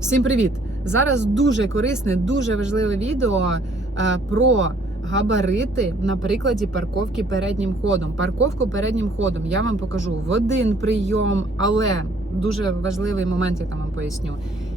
Всім привіт! Зараз дуже корисне, дуже важливе відео е, про габарити на прикладі парковки переднім ходом. Парковку переднім ходом я вам покажу в один прийом, але дуже важливий момент я там вам поясню.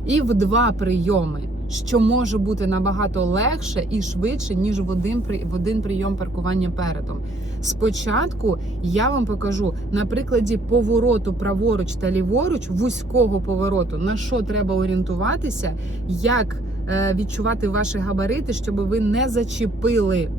І в два прийоми, що може бути набагато легше і швидше, ніж в один, в один прийом паркування передом. Спочатку я вам покажу на прикладі повороту праворуч та ліворуч, вузького повороту, на що треба орієнтуватися, як е, відчувати ваші габарити, щоб ви не зачепили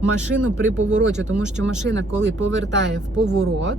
машину при повороті, тому що машина, коли повертає в поворот.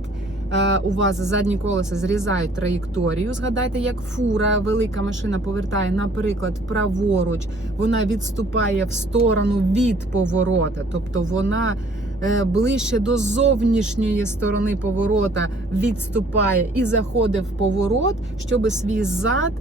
Е, У вас задні колеса зрізають траєкторію. Згадайте, як фура, велика машина повертає, наприклад, праворуч, вона відступає в сторону від поворота, тобто вона е, ближче до зовнішньої сторони поворота відступає і заходить в поворот, щоб свій зад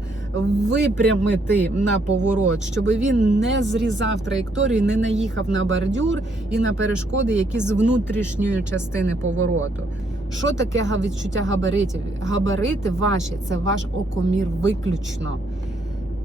випрямити на поворот, щоб він не зрізав траєкторію, не наїхав на бордюр і на перешкоди, які з внутрішньої частини повороту. Що таке відчуття габаритів? Габарити ваші це ваш окомір виключно.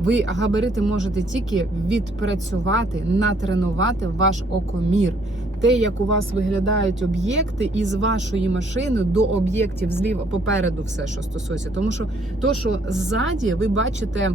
Ви габарити можете тільки відпрацювати, натренувати ваш окомір. Те, як у вас виглядають об'єкти із вашої машини до об'єктів зліва попереду, все, що стосується. Тому що то, що ззаді ви бачите.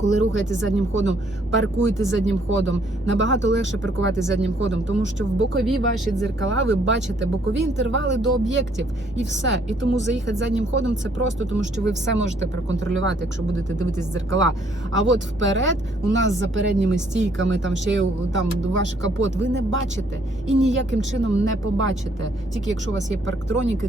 Коли рухаєте заднім ходом, паркуєте заднім ходом, набагато легше паркувати заднім ходом, тому що в бокові ваші дзеркала ви бачите бокові інтервали до об'єктів і все. І тому заїхати заднім ходом це просто тому, що ви все можете проконтролювати, якщо будете дивитись дзеркала. А от вперед, у нас за передніми стійками, там ще там ваш капот, ви не бачите і ніяким чином не побачите, тільки якщо у вас є парктроніки,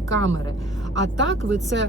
камери. А так ви це.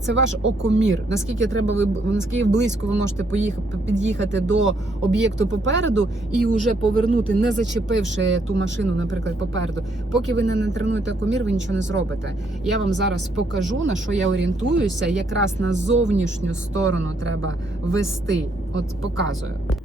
Це ваш окомір. Наскільки треба ви наскільки близько ви можете поїхати під'їхати до об'єкту попереду і вже повернути, не зачепивши ту машину, наприклад, попереду. Поки ви не натренуєте окомір, ви нічого не зробите. Я вам зараз покажу на що я орієнтуюся. Якраз на зовнішню сторону треба вести. От показую.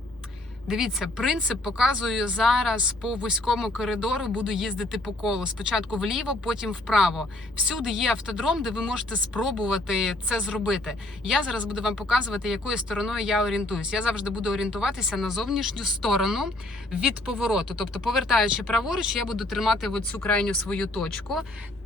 Дивіться, принцип показую зараз по вузькому коридору. Буду їздити по колу. Спочатку вліво, потім вправо. Всюди є автодром, де ви можете спробувати це зробити. Я зараз буду вам показувати, якою стороною я орієнтуюсь. Я завжди буду орієнтуватися на зовнішню сторону від повороту. Тобто, повертаючи праворуч, я буду тримати в цю крайню свою точку.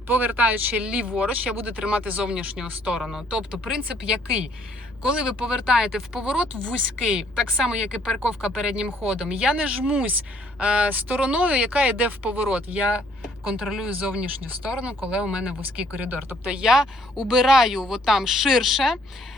Повертаючи ліворуч, я буду тримати зовнішню сторону. Тобто, принцип який? Коли ви повертаєте в поворот вузький, так само як і парковка переднім ходом, я не жмусь е, стороною, яка йде в поворот. Я контролюю зовнішню сторону, коли у мене вузький коридор. Тобто я убираю отам ширше,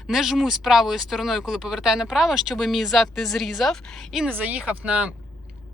не жмусь правою стороною, коли повертаю направо, щоб мій зад не зрізав і не заїхав на.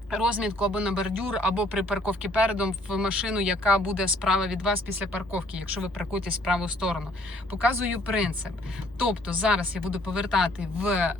Розмітку або на бордюр, або при парковці передом в машину, яка буде справа від вас після парковки, якщо ви паркуєтесь в праву сторону. Показую принцип. Тобто зараз я буду повертати в е,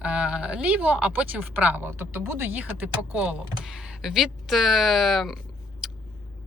а потім вправо. Тобто буду їхати по колу. Від, е,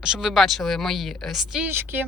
щоб ви бачили мої е, стієчки.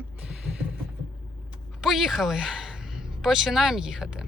Поїхали. Починаємо їхати.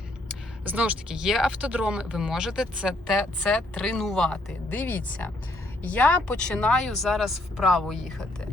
Знову ж таки, є автодроми, ви можете це, те, це тренувати. Дивіться, я починаю зараз вправо їхати.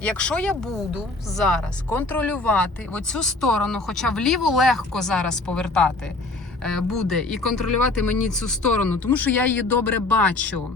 Якщо я буду зараз контролювати оцю сторону, хоча вліво легко зараз повертати е, буде, і контролювати мені цю сторону, тому що я її добре бачу.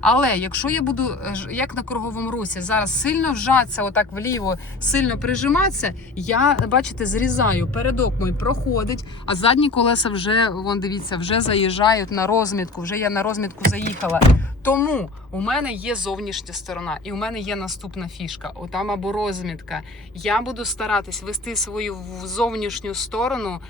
Але якщо я буду, е, як на круговому русі, зараз сильно вжатися, отак вліво, сильно прижиматися, я, бачите, зрізаю. Передок мій проходить, а задні колеса вже, вон дивіться, вже заїжджають на розмітку, вже я на розмітку заїхала. Тому у мене є зовнішня сторона, і у мене є наступна фішка. Отам або розмітка. Я буду старатись вести свою зовнішню сторону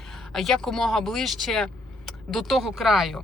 якомога ближче до того краю,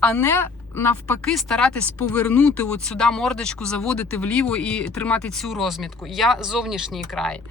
а не навпаки старатись повернути от сюди мордочку, заводити вліво і тримати цю розмітку. Я зовнішній край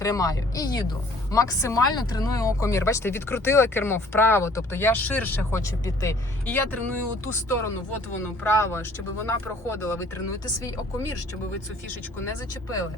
тримаю і їду. Максимально треную окомір. Бачите, відкрутила кермо вправо, тобто я ширше хочу піти. І я треную ту сторону, от воно право, щоб вона проходила. Ви тренуєте свій окомір, щоб ви цю фішечку не зачепили.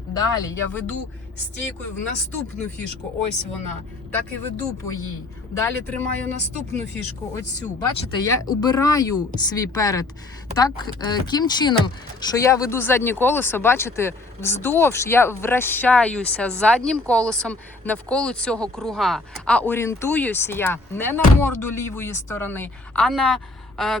Далі я веду стійкою в наступну фішку. Ось вона. Так і веду по їй. Далі тримаю наступну фішку. Оцю. Бачите, я убираю свій перед. Так, е, ким чином, що я веду заднє колесо, бачите, вздовж я вращаюся заднім колесом навколо цього круга. А орієнтуюся я не на морду лівої сторони, а на е,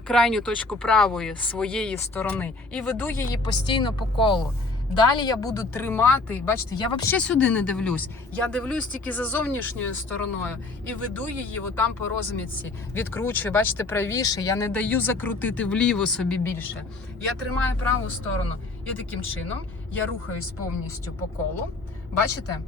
крайню точку правої своєї сторони. І веду її постійно по колу. Далі я буду тримати. Бачите, я взагалі сюди не дивлюсь. Я дивлюсь тільки за зовнішньою стороною і веду її отам по розмітці. Відкручую, бачите, правіше. Я не даю закрутити вліво собі більше. Я тримаю праву сторону. І таким чином я рухаюсь повністю по колу. Бачите?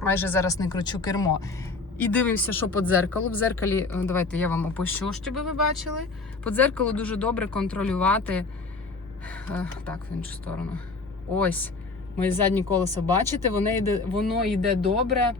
Майже зараз не кручу кермо. І дивимося, що по дзеркалу. В дзеркалі, е, давайте я вам опущу, щоб ви бачили. По дзеркалу дуже добре контролювати. Е, Так, в іншу сторону. Ось моє заднє колесо. Бачите, воно йде, воно йде добре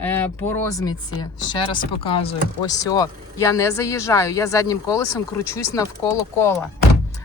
е, по розмітці. Ще раз показую. Ось о. Я не заїжджаю, я заднім колесом кручусь навколо кола.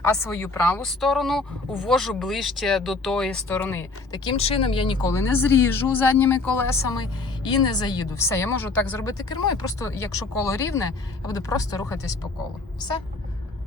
А свою праву сторону увожу ближче до тої сторони. Таким чином я ніколи не зріжу задніми колесами і не заїду. Все, я можу так зробити кермо, і просто, якщо коло рівне, я буду просто рухатись по колу. Все.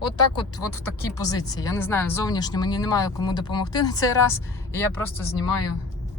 От так, от, от в такій позиції. Я не знаю, зовнішньо мені немає кому допомогти на цей раз. І я просто знімаю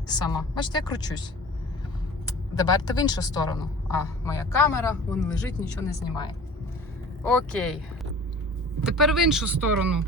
сама. Бачите, я кручусь. Тепер в іншу сторону. А, моя камера, вон лежить, нічого не знімає. Окей. Тепер в іншу сторону.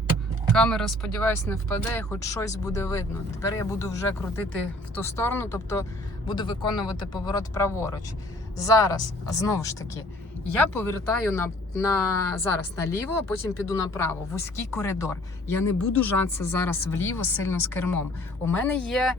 Камера, сподіваюсь, не впаде, хоч щось буде видно. Тепер я буду вже крутити в ту сторону, тобто буду виконувати поворот праворуч. Зараз, знову ж таки, я повертаю на, на зараз наліво, а потім піду направо. Вузький коридор. Я не буду жатися зараз вліво сильно з кермом. У мене є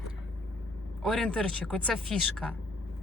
орієнтирчик, оця фішка.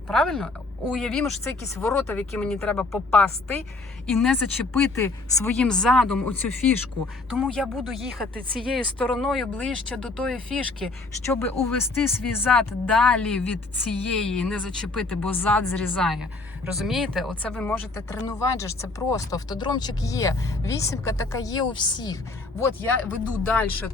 Правильно? Уявімо, що це якісь ворота, в які мені треба попасти і не зачепити своїм задом оцю фішку. Тому я буду їхати цією стороною ближче до тої фішки, щоб увести свій зад далі від цієї, не зачепити, бо зад зрізає. Розумієте? Оце ви можете тренувати. Це просто автодромчик є. Вісімка така є у всіх. От я веду далі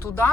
туди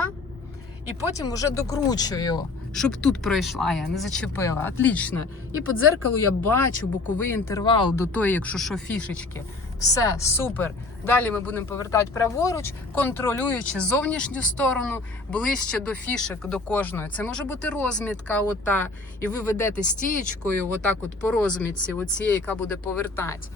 і потім уже докручую. Щоб тут пройшла я, не зачепила. Отлично. І по дзеркалу я бачу боковий інтервал до тої, якщо що, фішечки. Все, супер. Далі ми будемо повертати праворуч, контролюючи зовнішню сторону ближче до фішек, до кожної. Це може бути розмітка, ота, і ви ведете стієчкою, отак, от по розмітці, оцієї, яка буде повертати.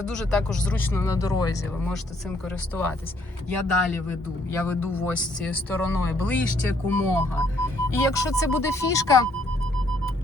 Це дуже також зручно на дорозі. Ви можете цим користуватись. Я далі веду. Я веду ось цією стороною, ближче комога. І якщо це буде фішка,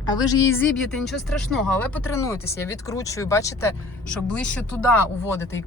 а ви ж її зіб'єте, нічого страшного, але потренуйтеся. Я відкручую, бачите, що ближче туди уводити. І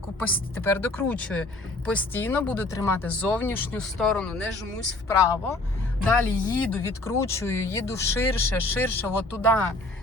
тепер докручую. Постійно буду тримати зовнішню сторону, не жмусь вправо. Далі їду, відкручую, їду ширше, ширше, от туди,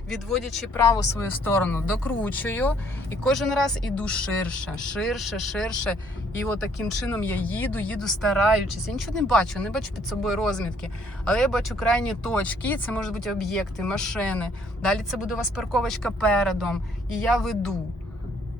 відводячи праву свою сторону, докручую. І кожен раз іду ширше, ширше, ширше. І от таким чином я їду, їду стараючись. Я нічого не бачу, не бачу під собою розмітки. Але я бачу крайні точки. Це можуть бути об'єкти, машини. Далі це буде у вас парковочка передом. І я веду.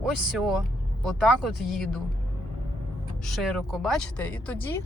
Ось о, отак от їду. Широко, бачите? І тоді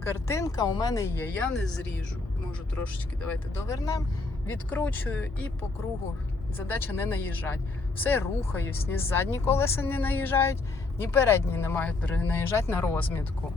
картинка у мене є. Я не зріжу. Можу трошечки давайте довернемо, відкручую і по кругу. Задача не наїжджати. Все рухаюсь, ні задні колеса не наїжджають, ні передні не мають наїжджати на розмітку.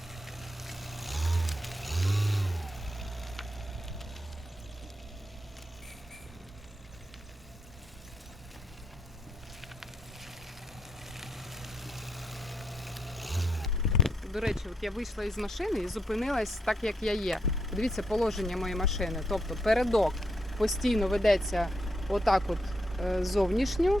До речі, от я вийшла із машини і зупинилась так, як я є. Подивіться положення моєї машини. Тобто передок постійно ведеться отак от е, зовнішню,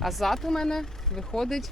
а зад у мене виходить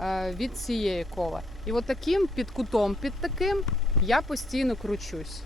е, від цієї кола. І от таким під кутом, під таким я постійно кручусь,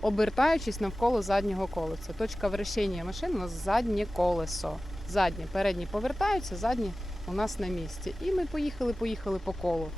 обертаючись навколо заднього колеса. Точка вращення машини у нас заднє колесо. Заднє, передні повертаються, задні у нас на місці. І ми поїхали, поїхали по колу.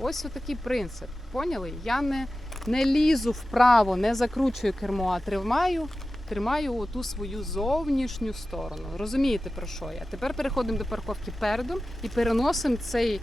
Ось отакий принцип. Поняли? Я не, не лізу вправо, не закручую кермо, а тримаю, тримаю оту свою зовнішню сторону. Розумієте про що я? Тепер переходимо до парковки передом і переносимо цей.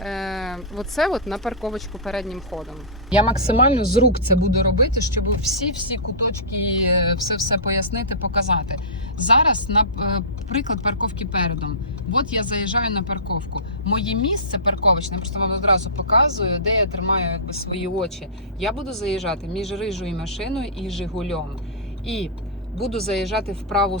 Е, оце от на парковочку переднім ходом. Я максимально з рук це буду робити, щоб всі-всі куточки, все все пояснити, показати. Зараз на е, приклад парковки передом. От я заїжджаю на парковку. Моє місце парковочне, просто вам одразу показую, де я тримаю якби свої очі. Я буду заїжджати між рижою машиною і Жигульом. І буду заїжджати в праву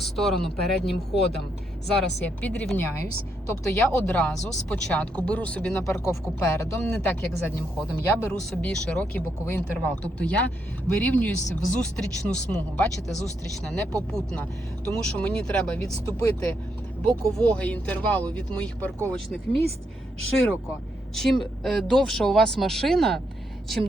сторону переднім ходом. Зараз я підрівняюсь, тобто я одразу спочатку беру собі на парковку передом, не так як заднім ходом. Я беру собі широкий боковий інтервал. Тобто я вирівнююсь в зустрічну смугу. Бачите, зустрічна, не попутна, тому що мені треба відступити бокового інтервалу від моїх парковочних місць широко. Чим е, довша у вас машина, чим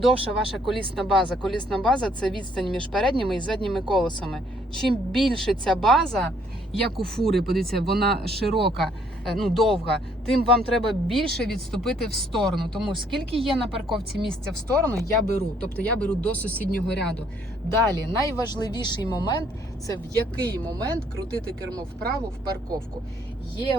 довша ваша колісна база. Колісна база це відстань між передніми і задніми колесами. Чим більше ця база, як у фури, подивіться, вона широка, е, ну довга, тим вам треба більше відступити в сторону. Тому скільки є на парковці місця в сторону, я беру. Тобто я беру до сусіднього ряду. Далі найважливіший момент це в який момент крутити кермо вправо в парковку. Є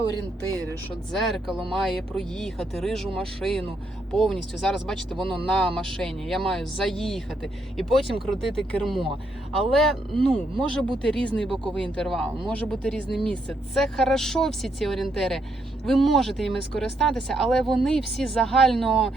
орієнтири, що дзеркало має проїхати рижу машину повністю. Зараз бачите, воно на машині. Я маю заїхати і потім крутити кермо. Але ну може бути різний боковий інтервал, може бути різне місце. Це хорошо, всі ці орієнтири. Ви можете іми скористатися, але вони всі загально.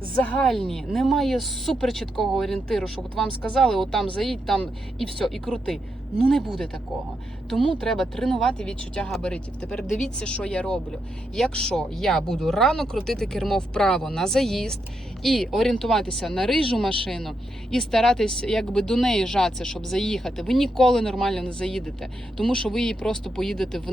Загальні, немає суперчіткого орієнтиру, щоб от вам сказали, от там заїдь, там і все, і крути. Ну не буде такого. Тому треба тренувати відчуття габаритів. Тепер дивіться, що я роблю. Якщо я буду рано крутити кермо вправо на заїзд і орієнтуватися на рижу машину, і старатись якби до неї жатися, щоб заїхати, ви ніколи нормально не заїдете, тому що ви її просто поїдете в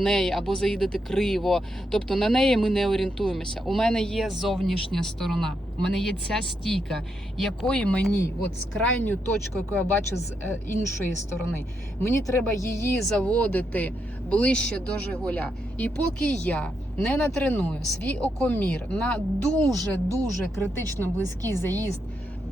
неї або заїдете криво. Тобто на неї ми не орієнтуємося. У мене є зовнішня сторона. У мене є ця стійка, якої мені, от з крайньою точкою, яку я бачу з е, іншої сторони, мені треба її заводити ближче до Жигуля. І поки я не натреную свій окомір на дуже дуже критично близький заїзд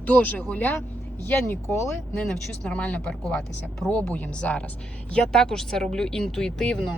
до Жигуля. Я ніколи не навчусь нормально паркуватися. Пробуємо зараз. Я також це роблю інтуїтивно.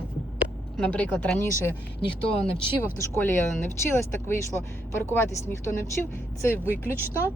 Наприклад, раніше ніхто не вчив, автошколі я не вчилась, так вийшло. Паркуватись ніхто не вчив. Це виключно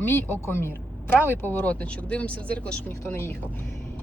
мій окомір. Правий поворотничок, дивимося в дзеркало, щоб ніхто не їхав.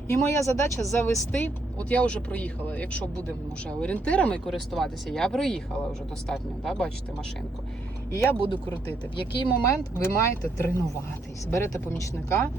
І моя задача завести. От я вже проїхала. Якщо будемо вже орієнтирами користуватися, я проїхала вже достатньо, да, бачите машинку. І я буду крутити. В який момент ви маєте тренуватись? Берете помічника,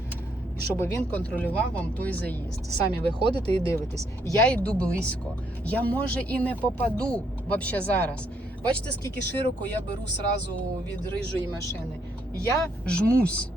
щоб він контролював вам той заїзд. Самі виходите і дивитесь. Я йду близько. Я може і не попаду взагалі зараз. Бачите, скільки широко я беру сразу від рижої машини. Я жмусь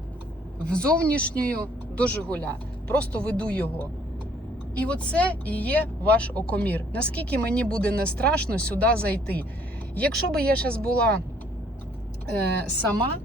в зовнішньою до Жигуля. Просто веду його. І оце і є ваш окомір. Наскільки мені буде не страшно сюди зайти? Якщо би я зараз була е, сама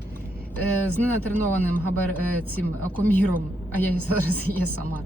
е, з ненатренованим габар, е, цим окоміром, а я зараз є сама,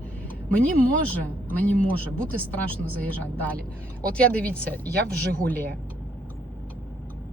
мені може, мені може бути страшно заїжджати далі. От я дивіться, я в Жигулі.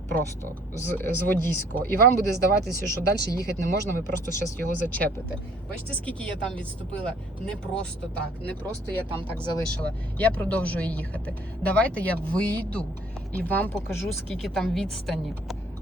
Просто з, з водійського. І вам буде здаватися, що далі їхати не можна, ви просто зараз його зачепите. Бачите, скільки я там відступила? Не просто так, не просто я там так залишила. Я продовжую їхати. Давайте я вийду і вам покажу, скільки там відстані.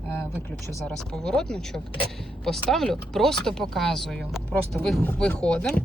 Е, Виключу зараз поворотничок, поставлю, просто показую. Просто виходимо.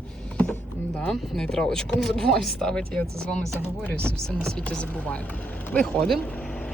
Да, нейтралочку не забуваю ставити. Я це з вами заговорююся, все на світі забуваю. Виходимо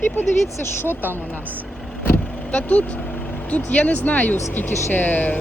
і подивіться, що там у нас. Та тут, тут я не знаю, скільки ще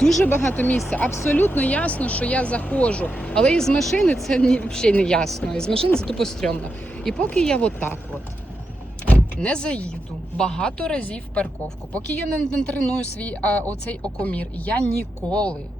дуже багато місця. Абсолютно ясно, що я заходжу. Але із машини це взагалі не ясно. Із машини це тупо стрьомно. І поки я отак от не заїду багато разів в парковку, поки я не, треную свій а, оцей окомір, я ніколи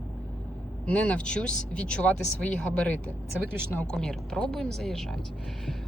не навчусь відчувати свої габарити. Це виключно окомір. Пробуємо заїжджати.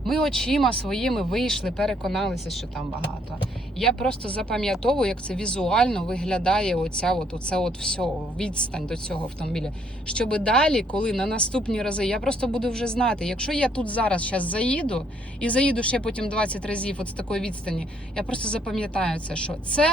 Ми очима своїми вийшли, переконалися, що там багато. Я просто запам'ятовую, як це візуально виглядає оця от, оце от все, відстань до цього автомобіля. Щоб далі, коли на наступні рази, я просто буду вже знати, якщо я тут зараз зараз заїду і заїду ще потім 20 разів от з такої відстані, я просто запам'ятаю це, що це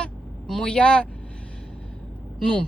моя. Ну,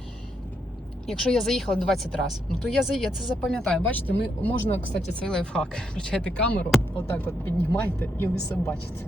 якщо я заїхала 20 разів, ну то я за- я це запам'ятаю. Бачите, ми можна, кстати, цей лайфхак. Включайте камеру, отак от піднімайте, і ви все бачите.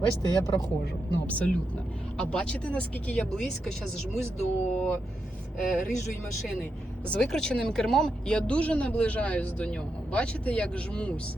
Бачите, я проходжу. Ну, абсолютно. А бачите, наскільки я близько зараз жмусь до е, рижої машини. З викрученим кермом я дуже наближаюсь до нього. Бачите, як жмусь.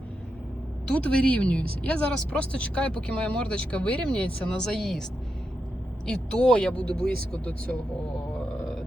Тут вирівнююсь. Я зараз просто чекаю, поки моя мордочка вирівняється на заїзд. І то я буду близько до цього,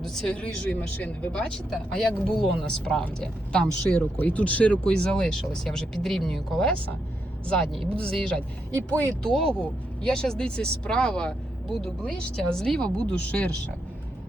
до цієї рижої машини. Ви бачите? А як було насправді? Там широко, і тут широко і залишилось. Я вже підрівнюю колеса задні і буду заїжджати. І по ітогу я зараз дивіться справа буду ближче, а зліва буду ширше.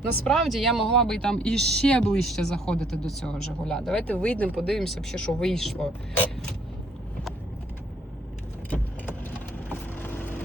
Насправді я могла би там іще ближче заходити до цього Жигуля. Давайте вийдемо, подивимося, що вийшло.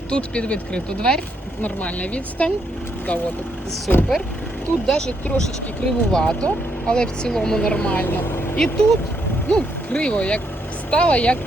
Тут під відкриту двері, нормальна відстань. Да, от, супер. Тут навіть трошечки кривувато, але в цілому нормально. І тут, ну, криво, як стала, як.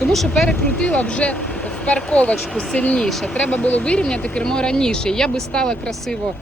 Тому що перекрутила вже в парковочку сильніше. Треба було вирівняти кермо раніше. Я би стала красиво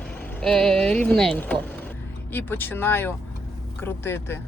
е, рівненько. І починаю крутити.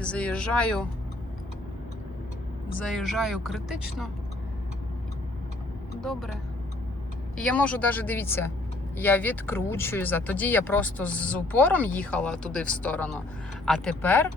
І заїжджаю. Заїжджаю критично. Добре. І я можу навіть дивіться, я відкручую за. Тоді я просто з упором їхала туди в сторону. А тепер,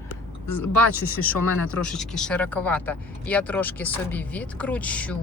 бачучи, що в мене трошечки широковато, я трошки собі відкручу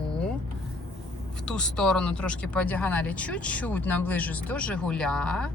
в ту сторону, трошки по діагоналі, чуть-чуть наближусь до Жигуля.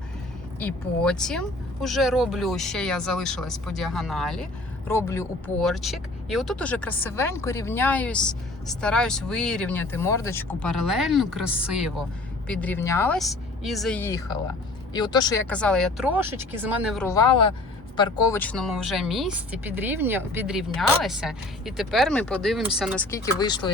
І потім уже роблю, ще я залишилась по діагоналі, роблю упорчик. І отут уже красивенько рівняюсь, стараюсь вирівняти мордочку паралельно, красиво. Підрівнялась і заїхала. І ото, що я казала, я трошечки зманеврувала в парковочному вже місці, підрівня... підрівнялася. І тепер ми подивимося, наскільки вийшло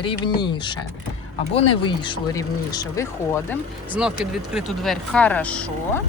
рівніше. Або не вийшло рівніше. Виходимо. Знов під відкриту двері хорошо.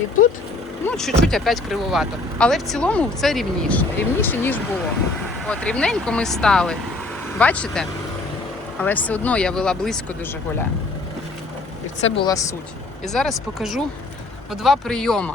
І тут, ну, чуть-чуть опять кривувато. Але в цілому це рівніше. Рівніше, ніж було. От рівненько ми стали. Бачите? Але все одно я вела близько до Жигуля. І це була суть. І зараз покажу в два прийоми.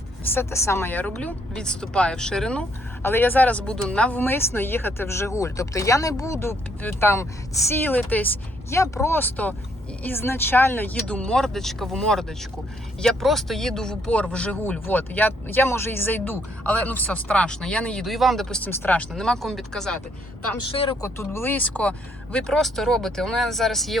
Все те саме я роблю, відступаю в ширину, але я зараз буду навмисно їхати в Жигуль. Тобто я не буду там цілитись, я просто ізначально їду мордочка в мордочку. Я просто їду в упор в Жигуль. Вот. Я, я може і зайду, але ну все страшно. Я не їду. І вам, допустимо, страшно. Нема кому підказати. Там широко, тут близько. Ви просто робите. У мене зараз є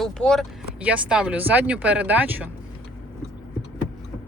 упор. Я ставлю задню передачу.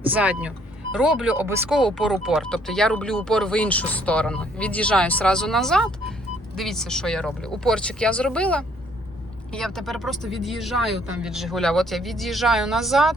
Задню. Роблю обов'язково упор-упор. Тобто я роблю упор в іншу сторону. Від'їжджаю сразу назад. Дивіться, що я роблю. Упорчик я зробила. Я тепер просто від'їжджаю там від Жигуля. От я від'їжджаю назад,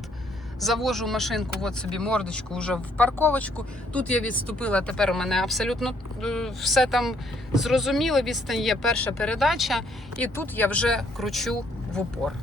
завожу машинку, от собі мордочку вже в парковочку. Тут я відступила. Тепер у мене абсолютно е, все там зрозуміло. Відстань є перша передача, і тут я вже кручу в упор.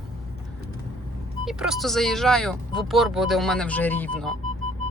І просто заїжджаю в упор, буде у мене вже рівно.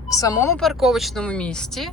В самому парковочному місці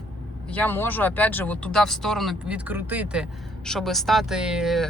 я можу, опять же, от туди в сторону відкрутити, щоб стати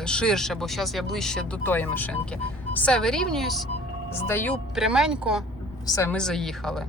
ширше, бо зараз я ближче до тої машинки. Все вирівнююсь, здаю пряменько, все, ми заїхали.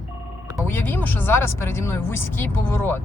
Уявімо, що зараз переді мною вузький поворот.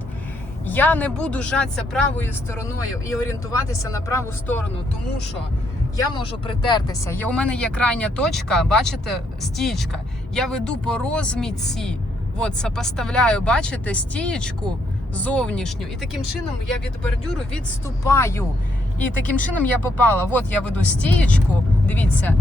Я не буду жатися правою стороною і орієнтуватися на праву сторону, тому що я можу притертися. Я, у мене є крайня точка, бачите, стічка. Я веду по розмітці. От, сопоставляю, бачите, стієчку зовнішню. І таким чином я від бордюру відступаю. І таким чином я попала. От я веду стієчку, дивіться,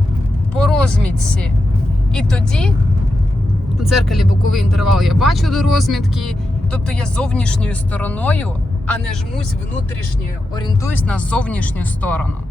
по розмітці. І тоді в дзеркалі боковий інтервал я бачу до розмітки. Тобто я зовнішньою стороною, а не жмусь внутрішньою, орієнтуюсь на зовнішню сторону.